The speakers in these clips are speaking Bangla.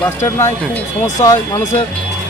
বাস স্ট্যান্ড নাই, খুব সমস্যা হয় মানুষের।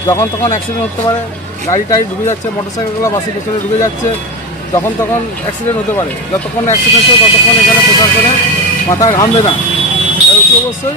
যখন তখন অ্যাক্সিডেন্ট হতে পারে, গাড়ি টাড়ি ঢুকে যাচ্ছে মোটর সাইকেলগুলো বাসের পেছনে ঢুকে যাচ্ছে, যখন তখন অ্যাক্সিডেন্ট হতে পারে। যতক্ষণ অ্যাক্সিডেন্ট হচ্ছে, ততক্ষণ এখানে প্রশাসনের মাথা ঘামবে না। অতি অবশ্যই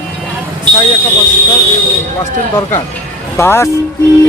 স্থায়ী একটা বাস বাস স্ট্যান্ড দরকার। বাস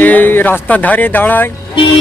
এই রাস্তার ধারে দাঁড়ায়,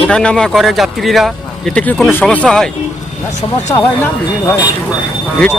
ওঠানামা করে যাত্রীরা, এতে কি কোনো সমস্যা হয়? না সমস্যা হয় না ভিড় হয় ভিড়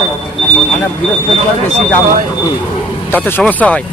মানে বৃহস্পতিবার বেশি জাম হয়। তাতে সমস্যা হয়?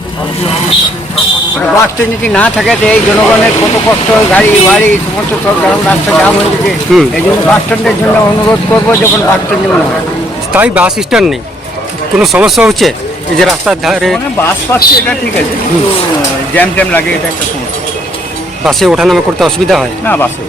মানে বাস যদি না থাকে তো এই জনগণের কত কষ্ট গাড়ি বাড়ি সমস্ত সব কারণ রাস্তা জাম হয়ে গেছে। হুম। এই জন্য বাস স্ট্যান্ডের জন্য অনুরোধ করব যেমন বাস স্ট্যান্ড যেমন হয়। স্থায়ী বাস স্ট্যান্ড নেই। কোনো সমস্যা হচ্ছে? এই যে রাস্তার ধারে মানে বাস পাচ্ছে এটা ঠিক আছে জ্যাম ট্যাম লাগে এটা একটা সমস্যা। বাসে ওঠানামা করতে অসুবিধা হয়? না বাসে।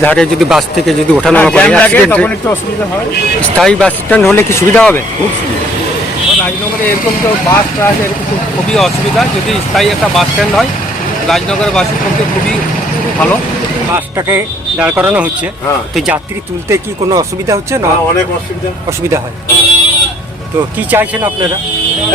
ধারে যদি বাস থেকে যদি ওঠানামা করে জ্যাম তখন একটু অসুবিধা হয়। স্থায়ী বাস স্ট্যান্ড হলে কি সুবিধা হবে? খুব সুবিধা। রাজনগরে এরকম তো বাস ট্রাক এরকম তো খুবই অসুবিধা। যদি স্থায়ী একটা বাস স্ট্যান্ড হয় রাজনগরের বাসের পক্ষে খুবই ভালো। বাসটাকে দাঁড় করানো হচ্ছে। হ্যাঁ। তো যাত্রী তুলতে কি কোনো অসুবিধা হচ্ছে না? অনেক অসুবিধা। অসুবিধা হয়। তো কি চাইছেন আপনারা?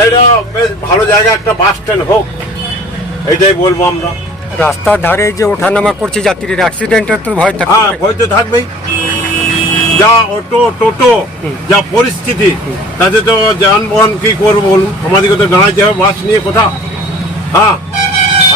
এটা বেশ ভালো জায়গা একটা বাস স্ট্যান্ড হোক। এটাই বলব আমরা। রাস্তার ধারে যে ওঠানামা করছে যাত্রীর অ্যাক্সিডেন্টের তো ভয় থাকতে হ্যাঁ। ভয় তো থাকবেই। যা অটো টোটো যা পরিস্থিতি তাতে তো যানবাহন কি করব বলুন? আমাদেরকে তো দাঁড়াইতে হবে বাস নিয়ে কোথাও হ্যাঁ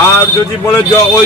আর যদি বলে ওই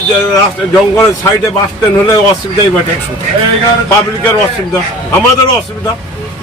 জঙ্গলের সাইডে বাস স্ট্যান্ড হলে অসুবিধাই বটে। পাবলিকের অসুবিধা আমাদেরও অসুবিধা।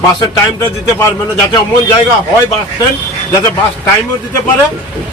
বাসের টাইমটা দিতে পারবে না যাতে এমন জায়গা হয় বাস স্ট্যান্ড যাতে বাস টাইমও দিতে পারে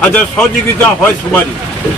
আর যাতে সহযোগিতা হয় সবারই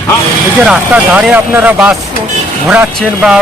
হ্যাঁ। এই যে রাস্তার ধারে আপনারা বাস ঘোরাচ্ছেন বা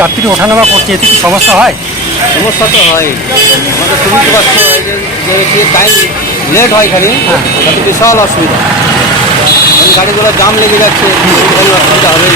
যাত্রী ওঠানামা করছে এতে কি সমস্যা হয়? সমস্যা তো হয়। আমাদের যে টাইম লেট হয় খালি তাতে বিশাল অসুবিধা। গাড়িগুলো জাম লেগে যাচ্ছে অসুবিধা হবে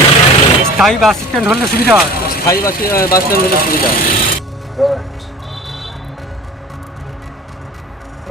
স্থায়ী বাস স্ট্যান্ড হলে সুবিধা স্থায়ী বাস বাস স্ট্যান্ড হলে সুবিধা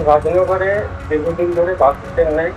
রাজনগরে দীর্ঘদিন ধরে বাস স্ট্যান্ড নেই।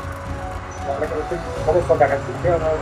সমস্যা দেখা দিচ্ছে, আমার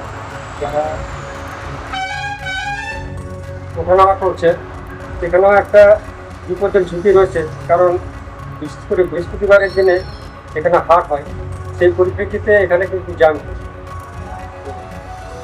যারা ওঠানামা করছে, সেখানেও একটা বিপদের ঝুঁকি রয়েছে, কারণ বিশেষ করে বৃহস্পতিবারের দিনে এখানে হাট হয়, সেই পরিপ্রেক্ষিতে এখানে কিন্তু জ্যাম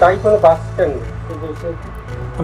তাই কোনো বাস স্ট্যান্ড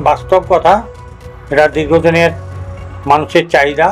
বাস্তব কথা, এটা দীর্ঘদিনের মানুষের চাহিদা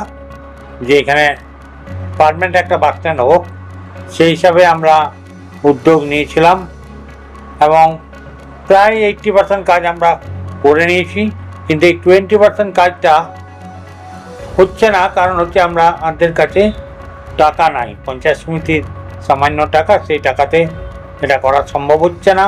যে এখানে পারমানেন্ট একটা বাস স্ট্যান্ড হোক, সেই হিসাবে আমরা উদ্যোগ নিয়েছিলাম এবং প্রায় এইটটি পার্সেন্ট কাজ আমরা করে নিয়েছি। কিন্তু এই টোয়েন্টি পার্সেন্ট কাজটা হচ্ছে না, কারণ হচ্ছে আমরা আমাদের কাছে টাকা নাই। পঞ্চায়েত সমিতির সামান্য টাকা, সেই টাকাতে এটা করা সম্ভব হচ্ছে না।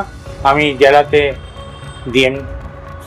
আমি জেলাতে ডিএম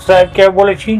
সাহেবকে বলেছি,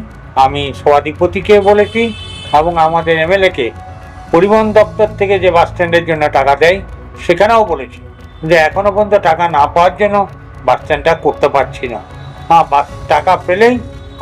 আমি সভাধিপতিকে বলেছি এবং আমাদের এমএলএকে পরিবহন দপ্তর থেকে যে বাস স্ট্যান্ডের জন্য টাকা দেয়, সেখানেও বলেছি যে এখনও পর্যন্ত টাকা না পাওয়ার জন্য বাস স্ট্যান্ডটা করতে পারছি না। হ্যাঁ বাস টাকা পেলেই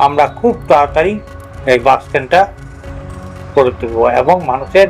আমরা খুব তাড়াতাড়ি এই বাস স্ট্যান্ডটা করে তুলব এবং মানুষের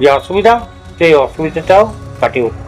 যে অসুবিধা, সেই অসুবিধাটাও কাটিয়ে উঠব।